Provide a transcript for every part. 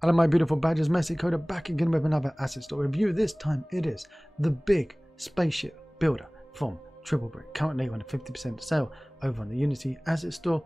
Hello my beautiful badges, Messy Coder back again with another asset store review. This time it is the big spaceship builder from Triplebrick. Currently on a 50% sale over on the Unity asset store.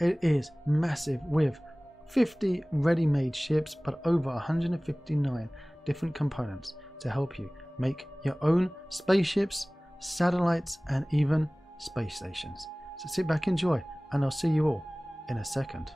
It is massive with 50 ready-made ships but over 159 different components to help you make your own spaceships, satellites and even space stations. So sit back, enjoy and I'll see you all in a second.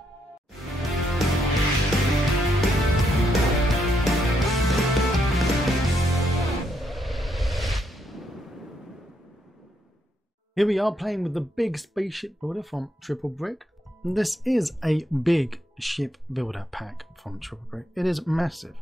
Here we are playing with the big spaceship builder from Triplebrick. This is a big ship builder pack from Triplebrick. It is massive.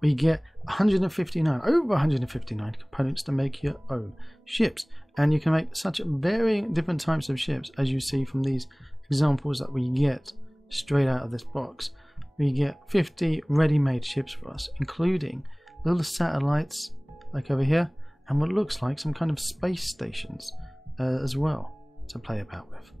We get 159, over 159 components to make your own ships. And you can make such varying different types of ships as you see from these examples that we get straight out of this box. We get 50 ready-made ships for us, including little satellites like over here, and what looks like some kind of space stations uh, as well to play about with.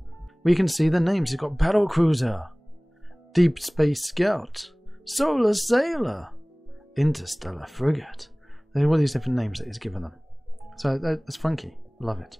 We can see the names. You've got Battle Cruiser, Deep Space Scout, Solar Sailor, Interstellar Frigate. There all these different names that he's given them. So that's funky. Love it.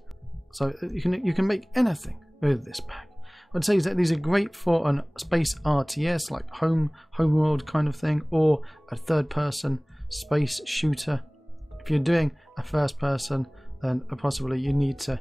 So uh, you can you can make anything with this pack. I'd say that these are great for a space RTS like home Homeworld kind of thing or a third person space shooter. If you're doing a first person then possibly you need to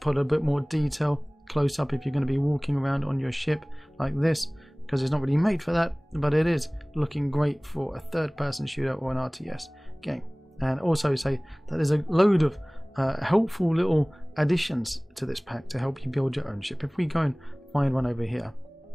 put a bit more detail close up if you're going to be walking around on your ship like this because it's not really made for that but it is looking great for a third person shooter or an RTS game. And also say that there's a load of uh, helpful little additions to this pack to help you build your own ship. If we go and find one over here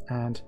and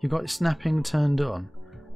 you've got snapping turned on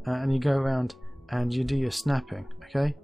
uh, and you go around and you do your snapping okay?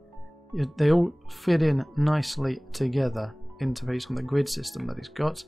They all fit in nicely together interface on the grid system that he's got.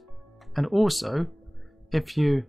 And also, if you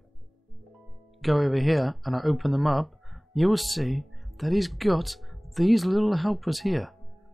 go over here and I open them up, you'll see that he's got these little helpers here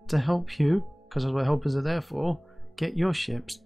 to help you, because that's what helpers are there for, get your ships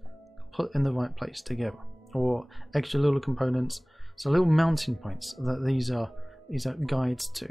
put in the right place together. Or extra little components, so little mounting points that these are these are guides to.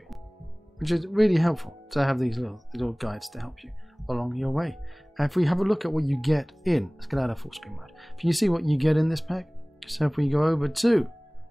Which is really helpful to have these little little guides to help you along your way. And if we have a look at what you get in, let's get out of full screen mode. If you see what you get in this pack, so if we go over to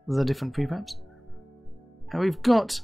the different prefabs, and we've got,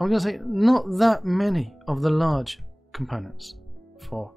I'm going to say, not that many of the large components for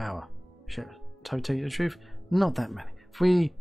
our ship. To tell you the truth, not that many. If we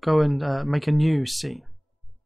go and uh, make a new scene,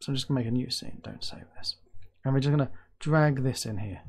so I'm just going to make a new scene, don't save this. And we're just going to drag this in here.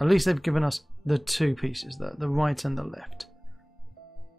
At least they've given us the two pieces, the, the right and the left.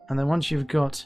And then once you've got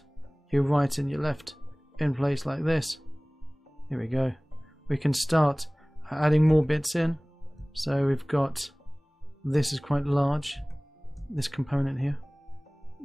your right and your left in place like this, here we go, we can start adding more bits in. So we've got, this is quite large, this component here.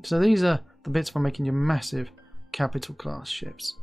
So these are the bits for making your massive capital class ships.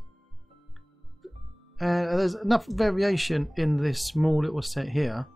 And there's enough variation in this small little set here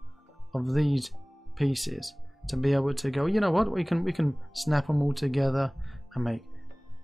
of these pieces to be able to go you know what we can we can snap them all together and make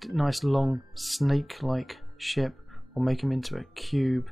nice long snake like ship or make them into a cube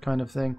kind of thing.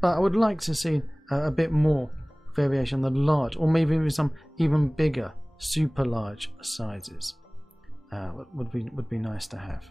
But I would like to see a, a bit more variation than large or maybe even some even bigger super large sizes uh, would be would be nice to have.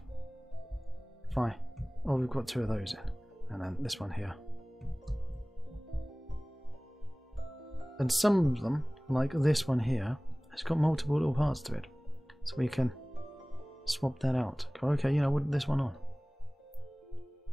Fine. Oh, we've got two of those in, and then this one here. And some of them, like this one here, it's got multiple little parts to it, so we can swap that out. Okay, you know, put this one on.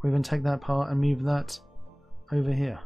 We even take that part and move that over here.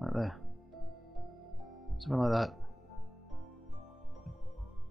Right there. Something like that.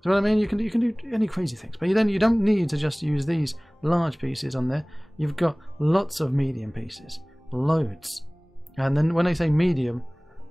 So what I mean, you can you can do any crazy things, but you then you don't need to just use these large pieces on there. You've got lots of medium pieces, loads, and then when I say medium,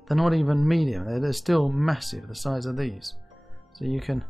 they're not even medium; they're, they're still massive, the size of these. So you can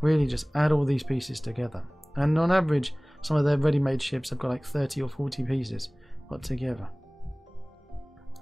really just add all these pieces together. And on average, some of their ready-made ships have got like 30 or 40 pieces put together.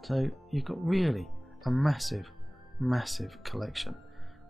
So you've got really a massive, massive collection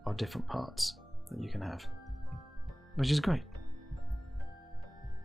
of different parts that you can have, which is great.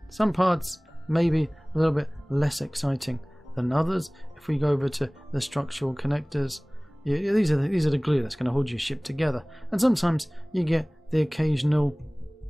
Some parts maybe a little bit less exciting than others. If we go over to the structural connectors you, these are the, these are the glue that's going to hold your ship together. And sometimes you get the occasional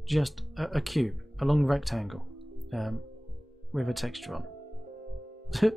just a, a cube, a long rectangle um, with a texture on.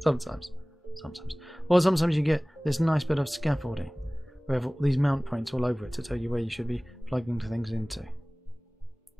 sometimes, sometimes, or sometimes you get this nice bit of scaffolding with these mount points all over it to tell you where you should be plugging things into.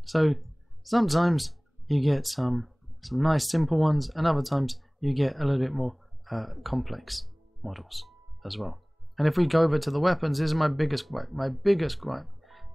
So sometimes you get some some nice simple ones, and other times you get a little bit more uh, complex models as well. And if we go over to the weapons, this is my biggest gripe. My biggest gripe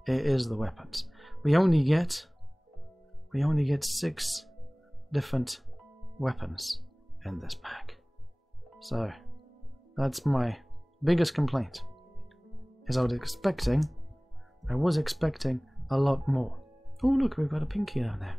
is the weapons. We only get we only get six different weapons in this pack. So that's my biggest complaint. Is I was expecting I was expecting a lot more. Oh look, we've got a pinky down there.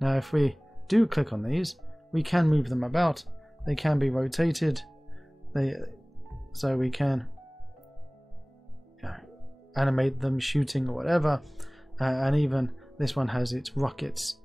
Now if we do click on these, we can move them about. They can be rotated. They so we can animate them shooting or whatever. Uh, and even this one has its rockets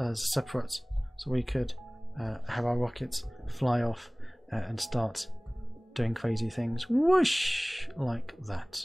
as separate, so we could uh, have our rockets fly off uh, and start doing crazy things, whoosh, like that,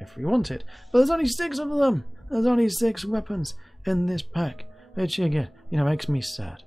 if we wanted. But there's only six of them. There's only six weapons in this pack, which again, you know, makes me sad.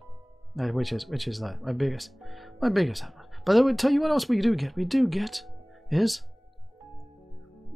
Uh, which is which is that my biggest, my biggest. But I would tell you what else we do get. We do get is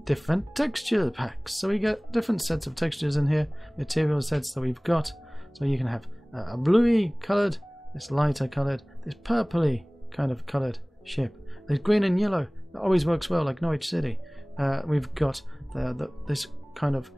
different texture packs. So we get different sets of textures in here, material sets that we've got. So you can have a bluey coloured, this lighter coloured, this purpley kind of coloured ship. There's green and yellow. That always works well, like Norwich City. Uh, we've got the, the, this kind of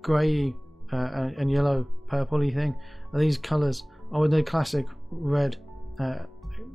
grey uh, and yellow purpley thing. These colours are the classic red. Uh,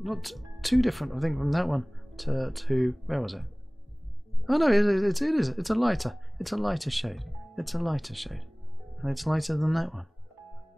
not too different, I think, from that one to, to where was it? Oh no, it, it, it is. It's a lighter. It's a lighter shade. It's a lighter shade, and it's lighter than that one.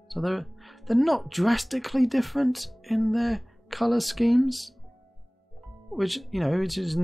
So they're they're not drastically different in their color schemes, which you know, which is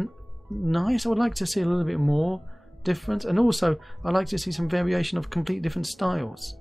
nice. I would like to see a little bit more difference, and also I'd like to see some variation of complete different styles.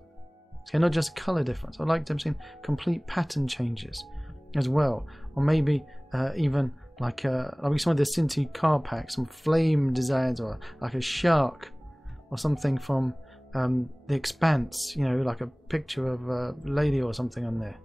Okay, not just color difference. I'd like to have seen complete pattern changes as well, or maybe uh, even like uh, like some of the Cinti car packs, some flame designs, or like a shark, or something from um, the Expanse. You know, like a picture of a lady or something on there.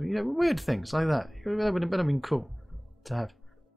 You know, weird things like that. That would have been cool to have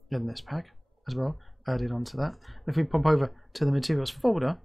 in this pack as well. Added onto that. If we pop over to the materials folder,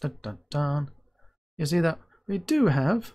dun, dun, dun, you see that we do have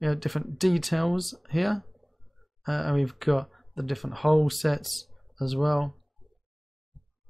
you know, different details here. Uh, and we've got the different hull sets as well.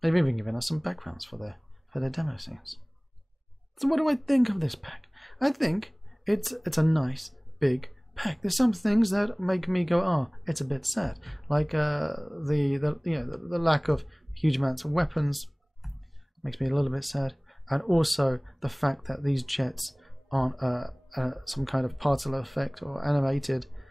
They've even given us some backgrounds for their for their demo scenes. So what do I think of this pack? I think it's it's a nice big pack. There's some things that make me go, oh, it's a bit sad, like uh, the the you know the, the lack of huge amounts of weapons makes me a little bit sad, and also the fact that these jets aren't uh, uh, some kind of particle effect or animated,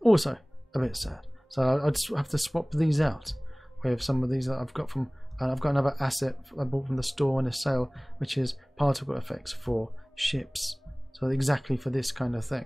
also a bit sad. So I just have to swap these out with some of these that I've got from. Uh, I've got another asset I bought from the store in a sale, which is particle effects for ships. So exactly for this kind of thing.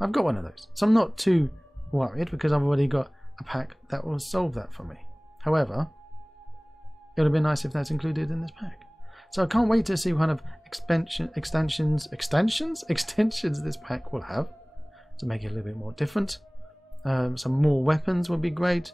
I've got one of those. So I'm not too worried because I've already got a pack that will solve that for me. However, it would have been nice if that's included in this pack. So I can't wait to see what kind of expansion, extensions, extensions, extensions this pack will have to make it a little bit more different. Um, some more weapons would be great.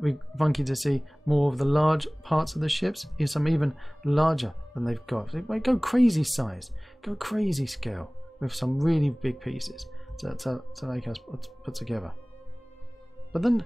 We funky to see more of the large parts of the ships. Here's some even larger than they've got. They Go crazy size, go crazy scale with some really big pieces to, to, to make us put, put together. But then,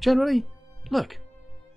generally, look,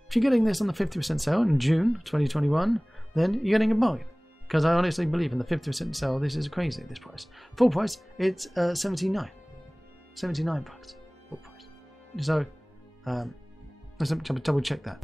if you're getting this on the 50% sale in June 2021, then you're getting a bargain. Because I honestly believe in the 50% sale, this is crazy, at this price. Full price, it's uh, 79 79 bucks. So, um, let's double check that.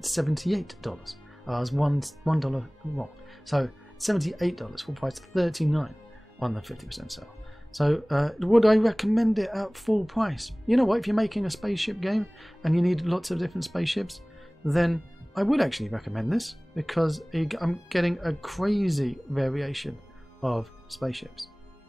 Seventy-eight dollars. Uh, I was one one dollar wrong. So seventy-eight dollars, full price, thirty-nine on the fifty percent sale. So uh, would I recommend it at full price? You know what? If you're making a spaceship game and you need lots of different spaceships, then I would actually recommend this because I'm getting a crazy variation of spaceships.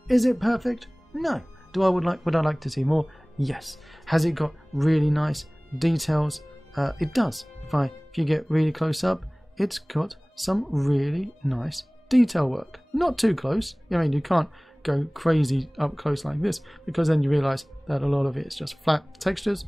Is it perfect? No. Do I would like would I like to see more? Yes. Has it got really nice details? Uh, it does. If I if you get really close up, it's got some really nice detail work. Not too close. I mean, you can't go crazy up close like this because then you realize that a lot of it is just flat textures,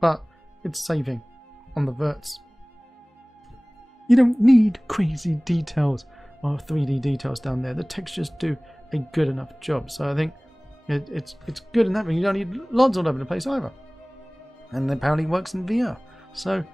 but it's saving on the verts. You don't need crazy details or 3D details down there. The textures do a good enough job. So I think it, it's it's good in that way. You don't need LODs all over the place either. And apparently works in VR. So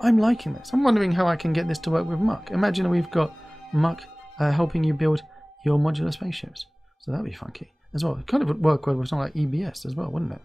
I'm liking this. I'm wondering how I can get this to work with Muck. Imagine we've got Muck uh, helping you build your modular spaceships. So that'd be funky as well. It kind of would work with something like EBS as well, wouldn't it?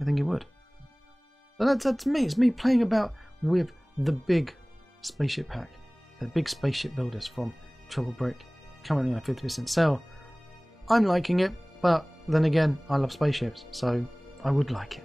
I think it would. But that's, that's me. It's me playing about with the big spaceship pack. The big spaceship builders from Triplebrick. Currently on a 50% sale. I'm liking it, but then again, I love spaceships, so I would like it.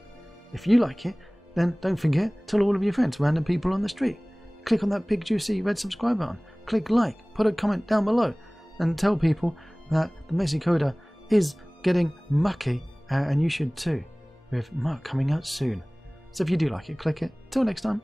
If you like it, then don't forget, tell all of your friends, random people on the street. Click on that big juicy red subscribe button. Click like, put a comment down below, and tell people that the Messy Coder is getting mucky, uh, and you should too, with Muck coming out soon. So if you do like it, click it. Till next time.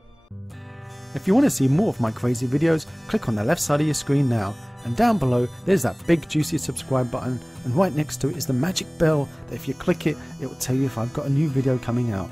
If you want to see more of my crazy videos, click on the left side of your screen now, and down below there's that big juicy subscribe button, and right next to it is the magic bell that if you click it, it will tell you if I've got a new video coming out.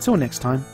Till next time,